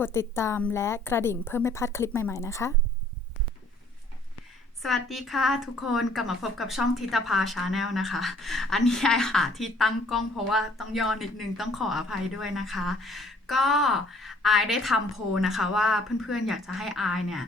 กดติดตามและกระดิ่งเพื่อไม่พลาดคลิปใหม่ ๆ นะคะ สวัสดีค่ะทุกคนกลับมาพบกับช่องทิตาภาชาแนลนะคะ อันนี้ไอหาที่ตั้งกล้องเพราะว่าต้องย่อนิดนึงต้องขออภัยด้วยนะคะ ก็ไอได้ทำโพลนะคะว่าเพื่อนๆอยากจะให้ไอเนี่ย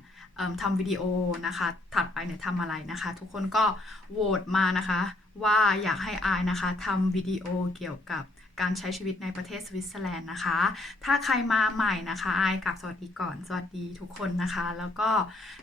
ทำวิดีโอนะคะ ถัดไปเนี่ยทำอะไรนะคะ ทุกคนก็โหวตมานะคะ ว่าอยากให้ไอนะคะทำวิดีโอเกี่ยวกับ การใช้ชีวิตในประเทศสวิตเซอร์แลนด์นะคะ ถ้าใครมาใหม่นะคะไอายกับสวัสดีก่อน สวัสดีทุกคนนะคะ แล้วก็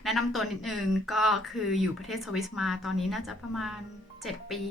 แนะนำตัวนิดนึงก็คืออยู่ประเทศสวิสมาตอนนี้น่าจะประมาณ 7 ปี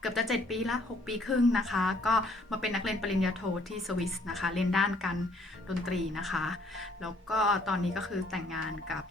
เกือบจะ 7 ปีละ 6 ปีครึ่งนะคะ ก็มาเป็นนักเรียนปริญญาโทที่สวิสนะคะ เรียนด้านการดนตรีนะคะ แล้วก็ตอนนี้ก็คือแต่งงานกับ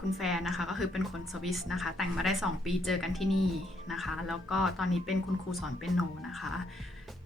คุณแฟนนะคะก็คือเป็นคนสวิสนะคะ แต่งมาได้ 2 ปีเจอกันที่นี่นะคะ แล้วก็ตอนนี้เป็นคุณครูสอนเปียโนนะคะ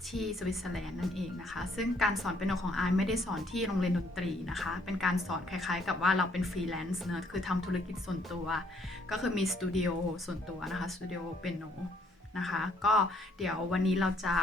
ที่สวิตเซอร์แลนด์นั่นเองนะคะ ซึ่งการสอนเปียโนของอายไม่ได้สอนที่โรงเรียนดนตรีนะคะ เป็นการสอนคล้ายๆ กับว่าเราเป็นฟรีแลนซ์เนอะคือทำธุรกิจส่วนตัว ก็คือมีสตูดิโอส่วนตัวนะคะสตูดิโอเปียโนนะคะก็เดี๋ยววันนี้เราจะ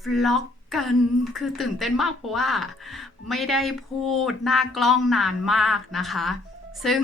ฟล็อกกันคือตื่นเต้นมากเพราะว่าไม่ได้พูดหน้ากล้องนานมากนะคะ ซึ่ง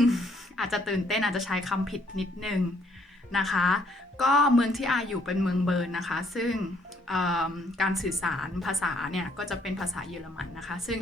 อาจจะตื่นเต้นอาจจะใช้คำผิดนิดนึงนะคะ ก็เมืองที่อาอยู่เป็นเมืองเบิร์นนะคะ ซึ่งการสื่อสารภาษาเนี่ยก็จะเป็นภาษาเยอรมันนะคะ ซึ่ง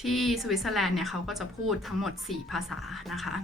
ที่สวิตเซอร์แลนด์เนี่ยเขาก็จะพูดทั้งหมด 4 ภาษานะคะ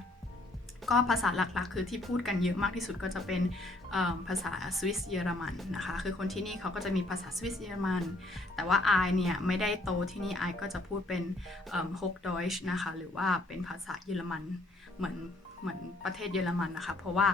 ก็ภาษาหลักๆ คือที่พูดกันเยอะมากที่สุดก็จะเป็นภาษาสวิสเยอรมันนะคะ คือคนที่นี่เขาก็จะมีภาษาสวิสเยอรมัน แต่ว่าอายเนี่ยไม่ได้โตที่นี่อายก็จะพูดเป็นฮกดอยช์นะคะ หรือว่าเป็นภาษาเยอรมันเหมือน เหมือนประเทศเยอรมันนะคะ เพราะว่า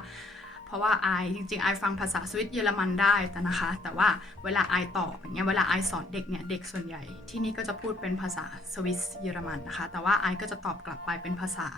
เพราะว่าไอจริงๆไอฟังภาษาสวิตเยอรมันได้แต่นะคะ แต่ว่าเวลาไอตอบอย่างเงี้ยเวลาไอสอนเด็กเนี่ยเด็กส่วนใหญ่ ที่นี่ก็จะพูดเป็นภาษาสวิสเยอรมันนะคะ แต่ว่าไอก็จะตอบกลับไปเป็นภาษา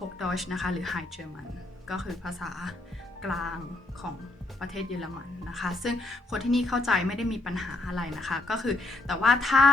ฮกดอยช์นะคะหรือไฮเจอร์มันก็คือภาษา กลางของประเทศเยอรมันนะคะ ซึ่งคนที่นี่เข้าใจไม่ได้มีปัญหาอะไรนะคะ ก็คือแต่ว่าถ้า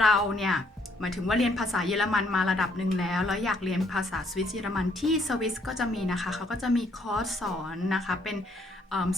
เราเนี่ยหมายถึงว่าเรียนภาษาเยอรมันมาระดับหนึ่งแล้ว แล้วอยากเรียนภาษาสวิสเยอรมันที่สวิสก็จะมีนะคะเขาก็จะมีคอร์สสอนนะคะเป็น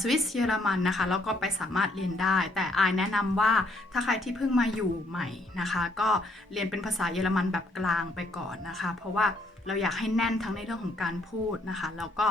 สวิสเยอรมันนะคะแล้วก็ไปสามารถเรียนได้ แต่อายแนะนำว่าถ้าใครที่เพิ่งมาอยู่ใหม่นะคะ ก็เรียนเป็นภาษาเยอรมันแบบกลางไปก่อนนะคะ เพราะว่า เราอยากให้แน่นทั้งในเรื่องของการพูดนะคะ แล้วก็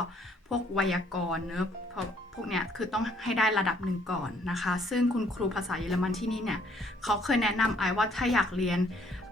พวกไวยากรณ์เนอะเพพวกเนี้ยคือต้องให้ได้ระดับหนึ่งก่อนนะคะ ซึ่งคุณครูภาษาเยอรมันที่นี่เนี่ยเขาเคยแนะนำไอว่าถ้าอยากเรียน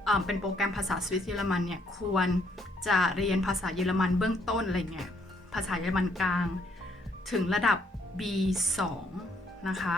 เอ่อเป็นโปรแกรมภาษาสวิสเยอรมันเนี่ยควรจะเรียนภาษาเยอรมันเบื้องต้นอะไรเงี้ยภาษาเยอรมันกลาง ถึงระดับ B2 นะคะ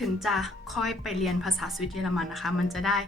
ถึงจะค่อยไปเรียนภาษาสวิสเยอรมันนะคะ มันจะได้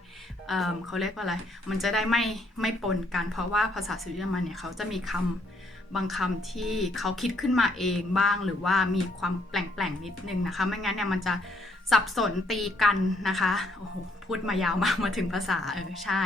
เเขาเรียกว่าอะไร มันจะได้ไม่ไม่ปนกัน เพราะว่าภาษาสวิสเยอรมันเนี่ยเขาจะมีคำบางคำที่เขาคิดขึ้นมาเองบ้าง หรือว่ามีความแปลงๆนิดนึงนะคะ ไม่งั้นเนี่ยมันจะสับสนตีกันนะคะ โอ้โห พูดมายาวมากมาถึงภาษา เออ ใช่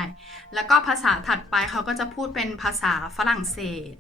แล้วก็ภาษาถัดไปเขาก็จะพูดเป็นภาษาฝรั่งเศส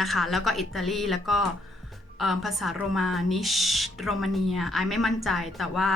นะคะ แล้วก็อิตาลี แล้วก็ ภาษาโรมานิชโรมาเนียไอไม่มั่นใจแต่ว่า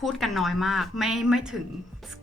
พูดกันน้อยมากไม่ไม่ถึง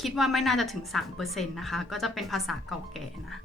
คิดว่าไม่น่าจะถึง 3%นะคะ ก็จะเป็นภาษาเก่าแก่นะ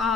ก็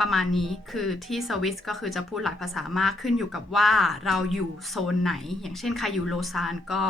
ประมาณนี้คือที่สวิสก็คือจะพูดหลายภาษามากขึ้นอยู่กับว่าเราอยู่โซนไหน อย่างเช่นใครอยู่โลซานก็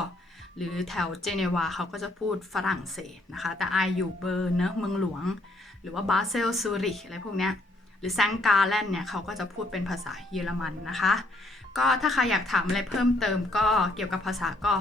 หรือแถวเจเนวาเขาก็จะพูดฝรั่งเศสนะคะ แต่ไออยู่เบอร์เนอะเมืองหลวง หรือว่าบาเซลซูริกอะไรพวกเนี้ย หรือแซงกาแลนเนี่ยเขาก็จะพูดเป็นภาษาเยอรมันนะคะ ก็ถ้าใครอยากถามอะไรเพิ่มเติมก็เกี่ยวกับภาษาก็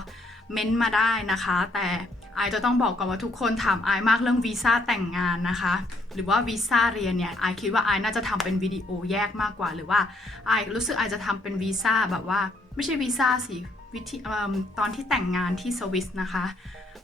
เม้นต์มาได้นะคะ แต่ไอจะต้องบอกก่อนว่าทุกคนถามไอมากเรื่องวีซ่าแต่งงานนะคะ หรือว่าวีซ่าเรียนเนี่ยไอคิดว่าไอน่าจะทำเป็นวิดีโอแยกมากกว่า หรือว่าไอรู้สึกไอจะทำเป็นวีซ่าแบบว่า ไม่ใช่วีซ่าสิวิธีตอนที่แต่งงานที่สวิสนะคะ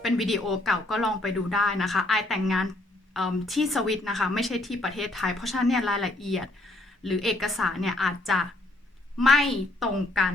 เป็นวิดีโอเก่าก็ลองไปดูได้นะคะไอแต่งงาน ที่สวิตนะคะไม่ใช่ที่ประเทศไทย เพราะฉะนั้นเนี่ยรายละเอียด หรือเอกสารเนี่ยอาจจะไม่ตรงกัน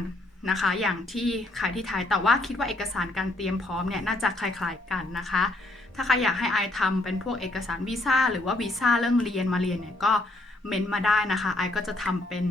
นะคะ อย่างที่ขายที่ไทยแต่ว่าคิดว่าเอกสารการเตรียมพร้อมเนี่ยน่าจะคล้ายๆกันนะคะ ถ้าใครอยากให้ไอทำเป็นพวกเอกสารวีซ่าหรือว่าวีซ่าเรื่องเรียนมาเรียนเนี่ยก็เมนมาได้นะคะไอก็จะทำเป็น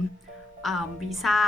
วีซ่า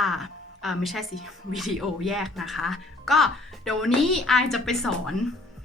ไม่ใช่สิวิดีโอแยกนะคะ ก็เดี๋ยวนนี้ไอจะไปสอน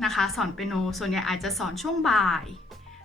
นะคะ สอนเปียโนส่วนใหญ่ไอจะสอนช่วงบ่าย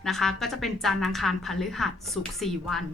นะคะ ก็จะเป็นจันทร์อังคารพฤหัสศุกร์4วัน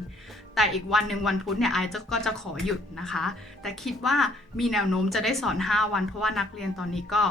แต่อีกวันหนึ่งวันพุธเนี่ยไอจะก็จะขอหยุดนะคะ แต่คิดว่ามีแนวโน้มจะได้สอน 5 วัน เพราะว่านักเรียนตอนนี้ก็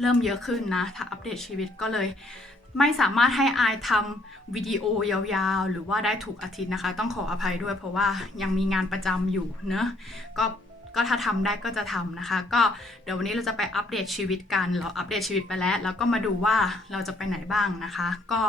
เริ่มเยอะขึ้นนะ ถ้าอัปเดตชีวิตก็เลยไม่สามารถให้อายทำวิดีโอยาวๆ หรือว่าได้ถูกอาทิตย์นะคะ ต้องขออภัยด้วยเพราะว่ายังมีงานประจำอยู่เนอะก็ ก็ถ้าทำได้ก็จะทำนะคะ ก็เดี๋ยววันนี้เราจะไปอัปเดตชีวิตกัน เราอัปเดตชีวิตไปแล้ว แล้วก็มาดูว่าเราจะไปไหนบ้างนะคะ ก็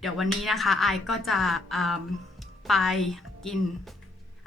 เดี๋ยววันนี้นะคะไอก็จะไปกิน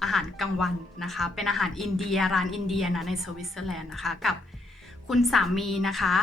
อาหารกลางวันนะคะ เป็นอาหารอินเดียร้านอินเดียนะในสวิตเซอร์แลนด์นะคะกับคุณสามีนะคะ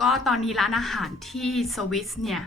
ก็ตอนนี้ร้านอาหารที่สวิสเนี่ย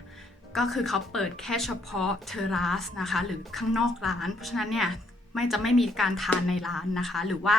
ก็คือเขาเปิดแค่เฉพาะเทอราสนะคะ หรือข้างนอกร้าน เพราะฉะนั้นเนี่ยไม่จะไม่มีการทานในร้านนะคะ หรือว่า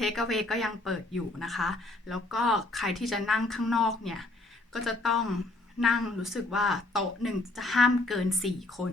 ทคเวก็ยังเปิดอยู่นะคะ แล้วก็ใครที่จะนั่งข้างนอกเนี่ย ก็จะต้องนั่งรู้สึกว่าโต๊ะหนึ่งจะห้ามเกิน 4 คน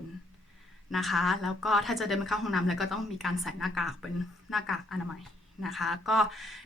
นะคะ แล้วก็ถ้าจะเดินไปเข้าห้องน้ำแล้วก็ต้องมีการใส่หน้ากากเป็นหน้ากากอนามัย นะคะ ก็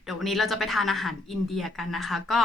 เดี๋ยววันนี้เราจะไปทานอาหารอินเดียกันนะคะ ก็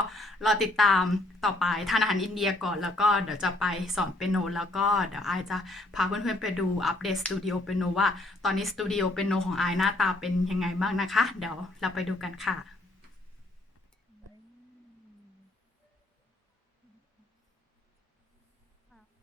รอติดตามต่อไปทานอาหารอินเดียก่อนแล้วก็เดี๋ยวจะไปสอนเปียโนแล้วก็เดี๋ยวไอายจะพาเพื่อนๆไปดูอัปเดตสตูดิโอเปียโนว่าตอนนี้สตูดิโอเปียโนของไอายหน้าตาเป็นยังไงบ้างนะคะ เดี๋ยวเราไปดูกันค่ะ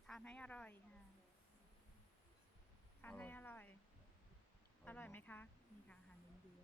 ทานให้อร่อยค่ะทานให้อร่อย อร่อยไหมคะ นี่ค่ะอาหารอินเดีย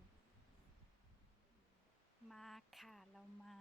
มาค่ะ เรามา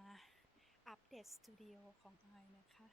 อัปเดตสตูดิโอของไอายนะคะ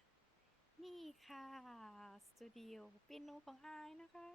นี่ค่ะ สตูดิโอเปียโนของไอายนะคะ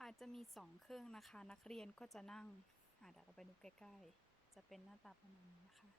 อาจจะมีสองเครื่องนะคะ นักเรียนก็จะนั่งอะเดี๋ยวเราไปดูใกล้ๆ จะเป็นหน้าตาประมาณนี้นะคะ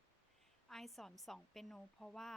ไอายสอนสองเปียโน เพราะว่า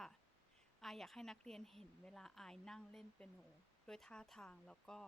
ไอายอยากให้นักเรียนเห็นเวลาไอายนั่งเล่นเปียโนด้วยท่าทางแล้วก็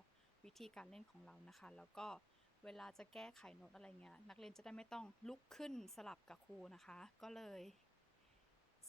วิธีการเล่นของเรานะคะ แล้วก็ เวลาจะแก้ไขโน้ตอะไรเงี้ยนักเรียนจะได้ไม่ต้องลุกขึ้นสลับกับครูนะคะ ก็เลย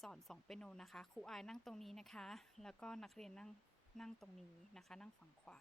สอนสองเปียโนนะคะครูอายนั่งตรงนี้นะคะ แล้วก็นักเรียนนั่งนั่งตรงนี้นะคะ นั่งฝั่งขวา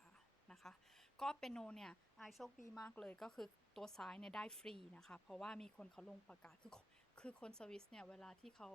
นะคะ ก็เปียโนเนี่ยอายโชคดีมากเลยก็คือตัวซ้ายเนี่ยได้ฟรีนะคะ เพราะว่ามีคนเขาลงประกาศคือคือคนสวิสเนี่ยเวลาที่เขา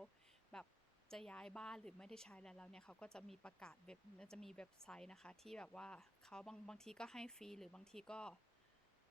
แบบจะย้ายบ้านหรือไม่ได้ใช้แล้วแล้วเนี่ยเขาก็จะมีประกาศเว็บจะมีเว็บไซต์นะคะ ที่แบบว่าเขาบางบางทีก็ให้ฟรีหรือบางทีก็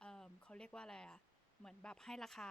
เเขาเรียกว่าอะไรอะเหมือนแบบให้ราคา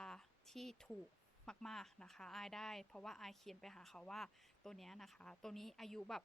ที่ถูกมาก ๆ นะคะอายได้ เพราะว่าอายเขียนไปหาเขาว่าตัวเนี้ยนะคะ ตัวนี้อายุแบบ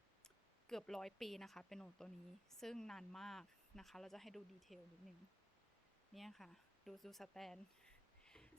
เกือบร้อยปีนะคะ เป็นโนตัวนี้ซึ่งนานมากนะคะ เราจะให้ดูดีเทลนิดนึงเนี่ยค่ะ ดูดูสแตน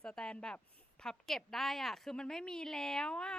สแตนแบบพับเก็บได้อะคือมันไม่มีแล้วอะ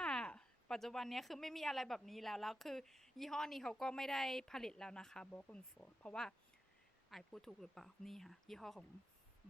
ปัจจุบันนี้คือไม่มีอะไรแบบนี้แล้วแล้วคือ ยี่ห้อนี้เขาก็ไม่ได้ผลิตแล้วนะคะบ o กุนโฟเพราะว่าไอายพูดถูกหรือเปล่านี่ค่ะ ยี่ห้อของ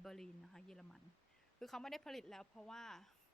เบอร์ลินนะคะเยอรมัน คือเขาไม่ได้ผลิตแล้วเพราะว่า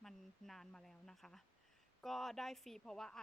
มันนานมาแล้วนะคะ ก็ได้ฟรีเพราะว่าไอ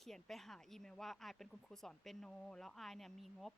เขียนไปหาอีเมลว่าไอเป็นคุณครูสอนเปียโน แล้วไอเนี่ยมีงบ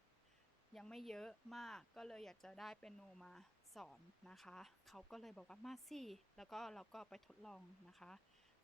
ยังไม่เยอะมากก็เลยอยากจะได้เปียโนมาสอนนะคะ เขาก็เลยบอกว่ามาสิแล้วก็เราก็ไปทดลองนะคะ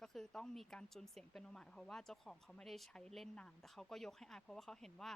ก็คือต้องมีการจูนเสียงเปียโนใหม่เพราะว่าเจ้าของเขาไม่ได้ใช้เล่นนาน แต่เขาก็ยกให้อายเพราะว่าเขาเห็นว่า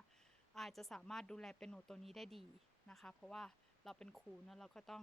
อายจะสามารถดูแลเปียโนตัวนี้ได้ดีนะคะ เพราะว่าเราเป็นครูเนะเราก็ต้อง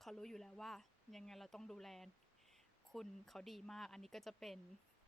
เขารู้อยู่แล้วว่า ยังไงเราต้องดูแลคุณเขาดีมาก อันนี้ก็จะเป็น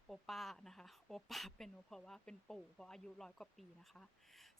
โอป้านะคะ โอป้าเป็นโนเพราะว่าเป็นปู่เพราะอายุร้อยกว่าปีนะคะ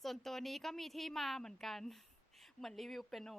ส่วนตัวนี้ก็มีที่มาเหมือนกันเหมือนรีวิวเปียโน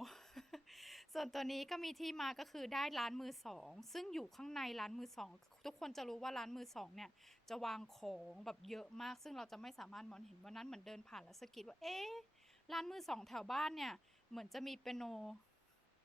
ส่วนตัวนี้ก็มีที่มาก็คือได้ร้านมือสอง ซึ่งอยู่ข้างในร้านมือสอง ทุกคนจะรู้ว่าร้านมือสองเนี่ย จะวางของแบบเยอะมาก ซึ่งเราจะไม่สามารถมองเห็นวันนั้นเหมือนเดินผ่านแล้วสะกิดว่า เอ๊ะ ร้านมือสองแถวบ้านเนี่ย เหมือนจะมีเปียโน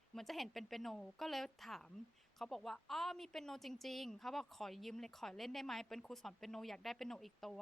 เหมือนจะเห็นเป็นเปียโนก็เลยถาม เขาบอกว่าอ๋อมีเปียโนจริง ๆ เขาบอกขอยืมเลยขอเล่นได้ไหมเป็นครูสอนเปียโนอยากได้เปียโนอีกตัว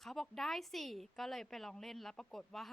เขาบอกได้สิก็เลยไปลองเล่นแล้วปรากฏว่า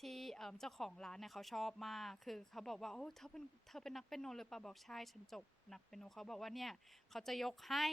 ที่เจ้าของร้านเนี่ยเขาชอบมากคือเขาบอกว่าโอ้เธอเป็นเธอเป็นนักเปียโนหรือเปล่าบอกใช่ฉันจบนักเปียโนเขาบอกว่าเนี่ยเขาจะยกให้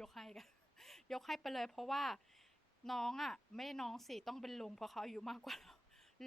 ยกให้กันยกให้ไปเลย เพราะว่าน้องอะไม่น้องสิต้องเป็นลุงเพราะเขาอายุมากกว่าเรา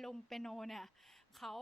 ลุงเปียโนเนี่ยเขา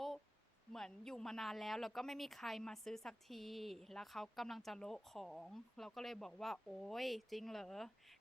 เหมือนอยู่มานานแล้วแล้วก็ไม่มีใครมาซื้อสักที แล้วเขากำลังจะโละของ เราก็เลยบอกว่า โอ้ยจริงเหรอ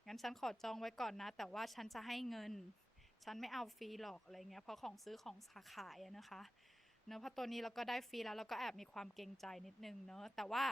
งั้นฉันขอจองไว้ก่อนนะ แต่ว่าฉันจะให้เงิน ฉันไม่เอาฟรีหรอกอะไรเงี้ย เพราะของซื้อของสาขายนะคะเนอะเพราะตัวนี้เราก็ได้ฟรีแล้วเราก็แอบมีความเกรงใจนิดนึงเนอะแต่ว่า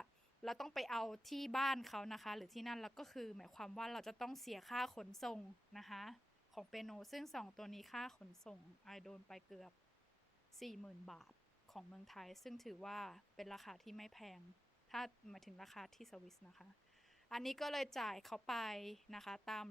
เราต้องไปเอาที่บ้านเขานะคะ หรือที่นั่นแล้วก็คือ หมายความว่าเราจะต้องเสียค่าขนส่งนะคะของเปโนซึ่งสองตัวนี้ค่าขนส่งไอโดนไปเกือบสี่หมื่นบาท ของเมืองไทย ซึ่งถือว่าเป็นราคาที่ไม่แพง ถ้ามาถึงราคาที่สวิสนะคะ อันนี้ก็เลยจ่ายเขาไปนะคะ ตาม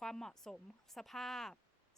ความเหมาะสมสภาพ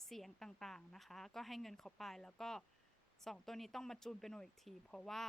เสียงต่างๆนะคะ ก็ให้เงินเขาไปแล้วก็สองตัวนี้ต้องมาจูนเป็นโนอีกที เพราะว่า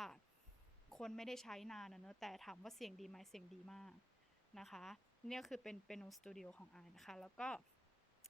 คนไม่ได้ใช้นานนะเนอะแต่ถามว่าเสียงดีไหมเสียงดีมากนะคะเนี่ยคือเป็นเป็นโนสตูดิโอของไอนะคะ แล้วก็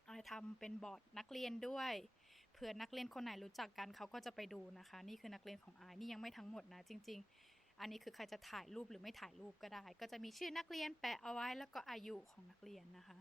ไอทำเป็นบอร์ดนักเรียนด้วย ผื่อนักเรียนคนไหนรู้จักกันเขาก็จะไปดูนะคะ นี่คือนักเรียนของไอนี่ยังไม่ทั้งหมดนะจริง ๆ อันนี้คือใครจะถ่ายรูปหรือไม่ถ่ายรูปก็ได้ ก็จะมีชื่อนักเรียนแปะเอาไว้แล้วก็อายุของนักเรียนนะคะ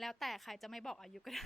แล้วแต่ใครจะไม่บอกอายุก็ได้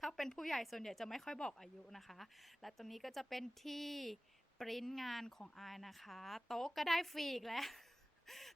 ถ้าเป็นผู้ใหญ่ส่วนใหญ่จะไม่ค่อยบอกอายุนะคะ และตรงนี้ก็จะเป็นที่ปริ้นงานของอายนะคะ โต๊ะก็ได้ฟรีอีกแล้ว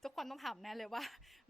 ทุกคนต้องถามแน่เลยว่า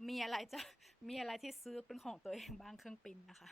มีอะไรจะมีอะไรที่ซื้อเป็นของตัวเองบ้างเครื่องปริ้นนะคะ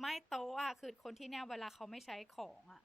ไม่โต๊ะอะคือคนที่เนี่ยเวลาเขาไม่ใช้ของอะ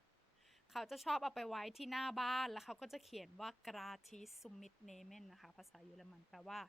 เขาจะชอบเอาไปไว้ที่หน้าบ้านแล้วเขาก็จะเขียนว่า gratis summit nehmen นะคะ ภาษาเยอรมันแปลว่า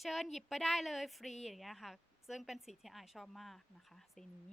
เชิญหยิบไปได้เลยฟรีอย่างเงี้ยค่ะ ซึ่งเป็นสีที่อายชอบมากนะคะ สีนี้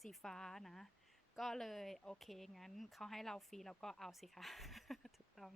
สีฟ้านะ ก็เลยโอเค งั้นเขาให้เราฟรีเราก็เอาสิคะถูกต้อง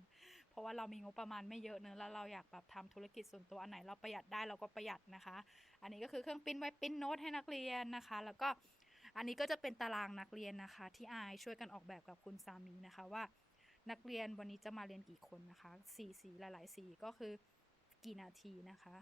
เพราะว่าเรามีงบประมาณไม่เยอะเนอะแล้วเราอยากแบบทำธุรกิจส่วนตัวอันไหนเราประหยัดได้เราก็ประหยัดนะคะ อันนี้ก็คือเครื่องปิ้นไว้ปิ้นโน้ตให้นักเรียนนะคะ แล้วก็ อันนี้ก็จะเป็นตารางนักเรียนนะคะ ที่อายช่วยกันออกแบบกับคุณสามีนะคะว่า นักเรียนวันนี้จะมาเรียนกี่คนนะคะสีสีหลาย ๆ สีก็คือกี่นาทีนะคะ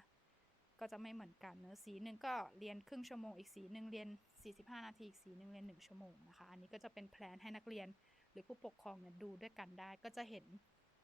ก็จะไม่เหมือนกันเนอะสีหนึ่งก็เรียนครึ่งชั่วโมงอีกสีหนึ่งเรียน 45 นาทีอีกสีหนึ่งเรียน 1 ชั่วโมงนะคะ อันนี้ก็จะเป็นแพลนให้นักเรียนหรือผู้ปกครองเนี่ยดูด้วยกันได้ ก็จะเห็น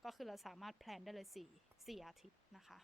ก็คือเราสามารถแพลนได้เลย4 4อาทิตย์นะคะ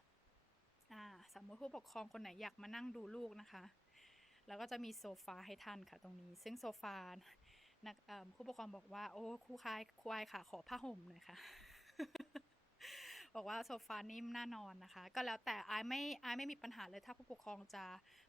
อ่าสมมติผู้ปกครองคนไหนอยากมานั่งดูลูกนะคะ แล้วก็จะมีโซฟาให้ท่านค่ะตรงนี้ ซึ่งโซฟานักผู้ปกครองบอกว่า โอ้ครูคายครูายค่ะ ขอผ้าห่มหน่อยค่ะบอกว่าโซฟานิ่มน่านอนนะคะ ก็แล้วแต่ไอไม่ไอไม่มีปัญหาเลยถ้าผู้ปกครองจะ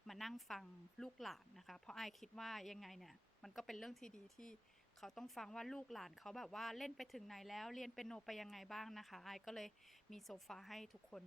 มานั่งฟังลูกหลานนะคะ เพราะไอคิดว่ายังไงเนี่ย มันก็เป็นเรื่องที่ดีที่เขาต้องฟังว่าลูกหลานเขาแบบว่าเล่นไปถึงไหนแล้วเรียนเป็นโนไปยังไงบ้างนะคะไอก็เลยมีโซฟาให้ทุกคน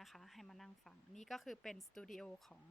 นะคะ ให้มานั่งฟังนี่ก็คือเป็นสตูดิโอของ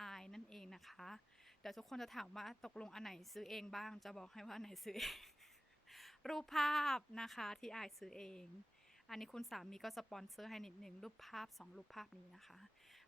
อายนั่นเองนะคะ เดี๋ยวทุกคนจะถามว่าตกลงอันไหนซื้อเองบ้าง จะบอกให้ว่าอันไหนซื้อเอง รูปภาพนะคะที่อายซื้อเอง อันนี้คุณสามีก็สปอนเซอร์ให้นิดหนึ่งรูปภาพสองรูปภาพนี้นะคะ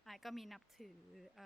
อายก็มีนับถืออ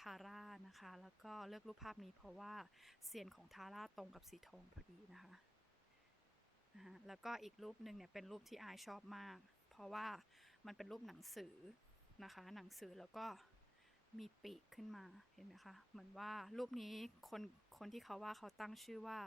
ทาร่านะคะ แล้วก็เลือกรูปภาพนี้เพราะว่าเสียนของทาร่าตรงกับสีทองพอดีนะคะนะฮะแล้วก็อีกรูปหนึ่งเนี่ยเป็นรูปที่อายชอบมาก เพราะว่ามันเป็นรูปหนังสือนะคะ หนังสือแล้วก็ มีปีกขึ้นมาเห็นไหมคะ เหมือนว่ารูปนี้คนคนที่เขาว่าเขาตั้งชื่อว่า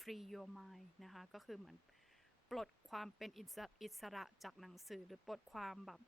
free your mind นะคะ ก็คือเหมือนปลดความเป็นอิสระอิสระจากหนังสือหรือปลดความแบบ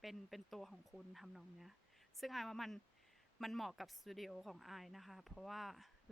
เป็นเป็นตัวของคุณทำนองเนี้ย ซึ่งอายว่ามันมันเหมาะกับสตูดิโอของอายนะคะ เพราะว่า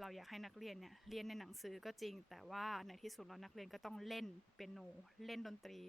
เราอยากให้นักเรียนเนี่ยเรียนในหนังสือก็จริง แต่ว่าในที่สุดแล้วนักเรียนก็ต้องเล่นเปียโนเล่นดนตรี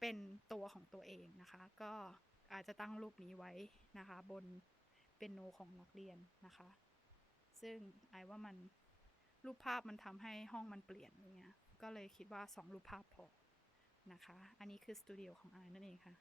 เป็นตัวของตัวเองนะคะ ก็ อาจจะตั้งรูปนี้ไว้นะคะ บนเปียโนของนักเรียนนะคะ ซึ่งไอว่ามันรูปภาพมันทำให้ห้องมันเปลี่ยนอะไรเงี้ยก็เลยคิดว่าสองรูปภาพพอนะคะ อันนี้คือสตูดิโอของไอายนั่นเองค่ะ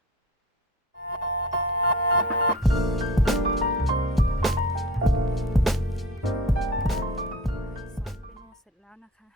สอนเปียโนเสร็จแล้วนะคะ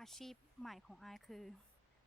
อาชีพใหม่ของไอคือ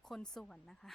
คนสวนนะคะ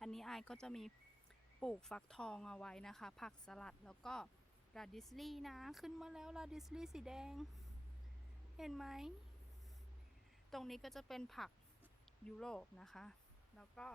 อันนี้ไอก็จะมี ปลูกฟักทองเอาไว้นะคะ ผักสลัดแล้วก็ราดิสลี่นะ ขึ้นมาแล้วราดิสลี่สีแดง เห็นไหม ตรงนี้ก็จะเป็นผักยุโรปนะคะ แล้วก็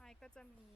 อก็จะมี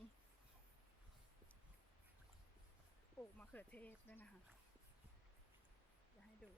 ปลูกมะเขือเทศด้วยนะคะ จะให้ดู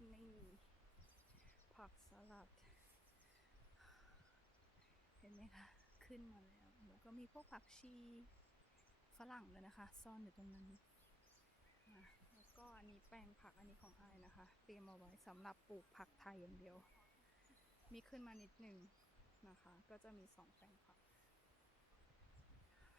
นี่ ผักสลัด เห็นไหมคะ ขึ้นมาแล้วแล้วก็มีพวกผักชีฝรั่งเลยนะคะ ซ่อนอยู่ตรงนั้นนะแล้วก็อันนี้แปลงผักอันนี้ของอายนะคะ เตรียมเอาไว้สำหรับปลูกผักไทยอย่างเดียว มีขึ้นมานิดหนึ่งนะคะ ก็จะมีสองแปลงผัก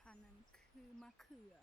อันนั้นคือมะเขือ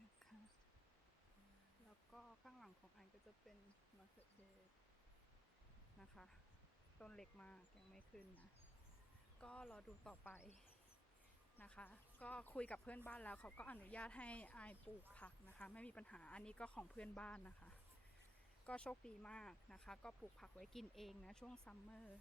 นะคะแล้วก็ข้างหลังของไอก็จะเป็นมะเขือเทศนะคะ ต้นเล็กมากยังไม่ขึ้นนะ ก็รอดูต่อไปนะคะ ก็คุยกับเพื่อนบ้านแล้วเขาก็อนุญาตให้ไอายปลูกผักนะคะ ไม่มีปัญหาอันนี้ก็ของเพื่อนบ้านนะคะ ก็โชคดีมากนะคะ ก็ปลูกผักไว้กินเองนะช่วงซัมเมอร์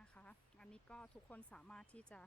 นะคะ อันนี้ก็ทุกคนสามารถที่จะ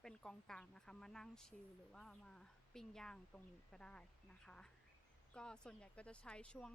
เป็นกองกลางนะคะ มานั่งชิลหรือว่ามาปิ้งย่างตรงนี้ก็ได้นะคะ ก็ส่วนใหญ่ก็จะใช้ช่วง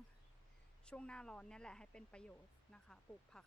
ช่วงหน้าร้อนเนี่ยแหละให้เป็นประโยชน์นะคะ ปลูกผัก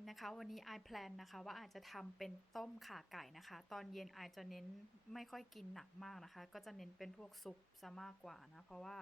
นนะคะวันนี้ไอแพลนนะคะว่าอาจจะทำเป็นต้มข่าไก่นะคะ ตอนเย็นไอจะเน้นไม่ค่อยกินหนักมากนะคะ ก็จะเน้นเป็นพวกซุปซะมากกว่านะ เพราะว่า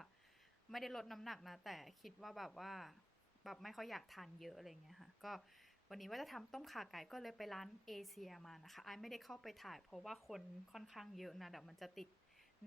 ไม่ได้ลดน้ำหนักนะ แต่คิดว่าแบบว่าแบบไม่ค่อยอยากทานเยอะอะไรเงี้ยค่ะ ก็วันนี้ว่าจะทำต้มข่าไก่ก็เลยไปร้านเอเชียมานะคะไอไม่ได้เข้าไปถ่าย เพราะว่าคนค่อนข้างเยอะนะเดี๋ยวมันจะติด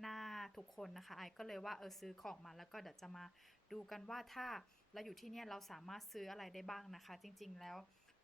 หน้าทุกคนนะคะไอก็เลยว่าเออซื้อของมาแล้วก็เดี๋ยวจะมาดูกันว่าถ้าเราอยู่ที่เนี่ยเราสามารถซื้ออะไรได้บ้างนะคะ จริง ๆ แล้ว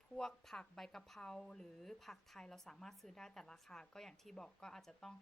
พวกผักใบกะเพราหรือผักไทยเราสามารถซื้อได้แต่ราคา ก็อย่างที่บอกก็อาจจะต้อง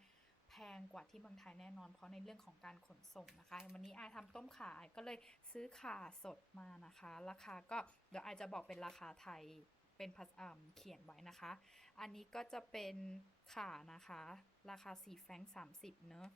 แพงกว่าที่เมืองไทยแน่นอนเพราะในเรื่องของการขนส่งนะคะ วันนี้ไอายทำต้มข่าไอายก็เลยซื้อข่าสดมานะคะ ราคาก็เดี๋ยวไอายจะบอกเป็นราคาไทย เป็นภาษาเขียนไว้นะคะ อันนี้ก็จะเป็นข่านะคะ ราคา4แฟง30 เนอะ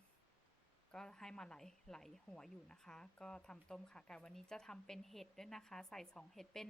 ก็ให้มาไหลายหลหัวอยู่นะคะ ก็ทำต้มขาไก่วันนี้จะทำเป็นเห็ดด้วยนะคะ ใส่สองเห็ดเป็น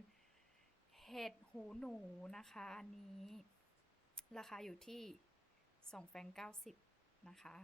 เห็ดหูหนูนะคะ อันนี้ราคาอยู่ที่2แฟรงค์90นะคะ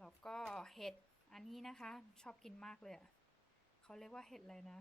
แล้วก็เห็ดอันนี้นะคะ ชอบกินมากเลยเขาเรียกว่าเห็ดอะไรนะ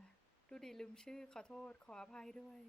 ดูดิลืมชื่อขอโทษขออภัยด้วย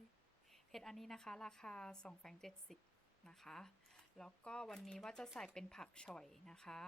เห็ดอันนี้นะคะ ราคา2แฟง70 นะคะ แล้วก็วันนี้ว่าจะใส่เป็นผักฉ่อยนะคะ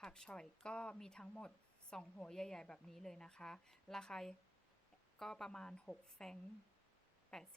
ผักฉ่อยก็มีทั้งหมด 2 หัวใหญ่ ๆ แบบนี้เลยนะคะ ราคาก็ประมาณ 6 แฟง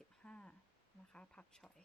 85 นะคะ ผักฉ่อย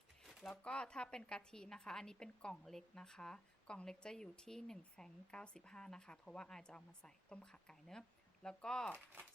แล้วก็ถ้าเป็นกะทินะคะ อันนี้เป็นกล่องเล็กนะคะ กล่องเล็กจะอยู่ที่ 1 แฟง95 นะคะ เพราะว่าอายจะเอามาใส่ต้มขาไก่เนื้อแล้วก็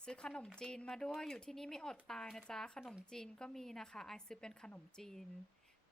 ซื้อขนมจีนมาด้วยอยู่ที่นี่ไม่อดตายนะจ๊ะ ขนมจีนก็มีนะคะไอซื้อเป็นขนมจีน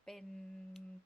เป็น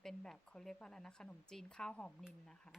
เป็นแบบเขาเรียกว่าอะไรนะ ขนมจีนข้าวหอมนินนะคะ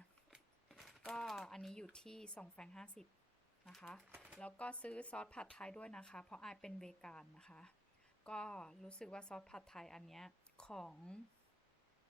ก็อันนี้อยู่ที่2แฟรงค์50นะคะ แล้วก็ซื้อซอสผัดไทยด้วยนะคะ เพราะไอเป็นเวกานนะคะ ก็รู้สึกว่าซอสผัดไทยอันเนี้ยของ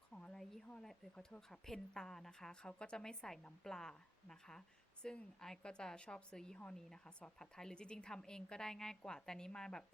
ของอะไรยี่ห้ออะไรเอ่ยขอโทษค่ะเพนตานะคะเขาก็จะไม่ใส่น้ำปลานะคะ ซึ่งไอก็จะชอบซื้อยี่ห้อนี้นะคะ ซอสผัดไทยหรือจริงๆทำเองก็ได้ง่ายกว่า แต่นี้มาแบบ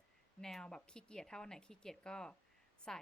แนวแบบขี้เกียจถ้าวันไหนขี้เกียจก็ใส่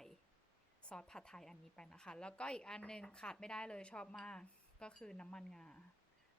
ซอสผัดไทยอันนี้ไปนะคะ แล้วก็อีกอันหนึงขาดไม่ได้เลยชอบมากก็คือน้ำมันงา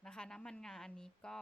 นะคะ น้ำมันงาอันนี้ก็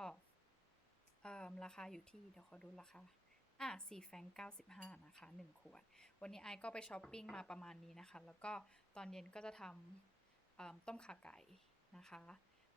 เอ่อราคาอยู่ที่เดี๋ยวขอดูราคาอะ4แฟรงค์95นะคะ1ขวด วันนี้ไอก็ไปช้อปปิ้งมาประมาณนี้นะคะ แล้วก็ตอนเย็นก็จะทำต้มข่าไก่นะคะ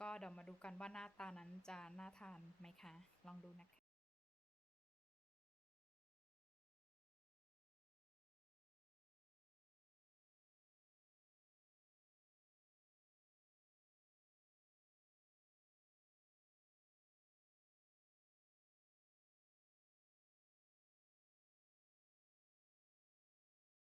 ก็เดี๋ยวมาดูกันว่าหน้าตานั้นจะน่าทานไหมคะ ลองดูนะคะ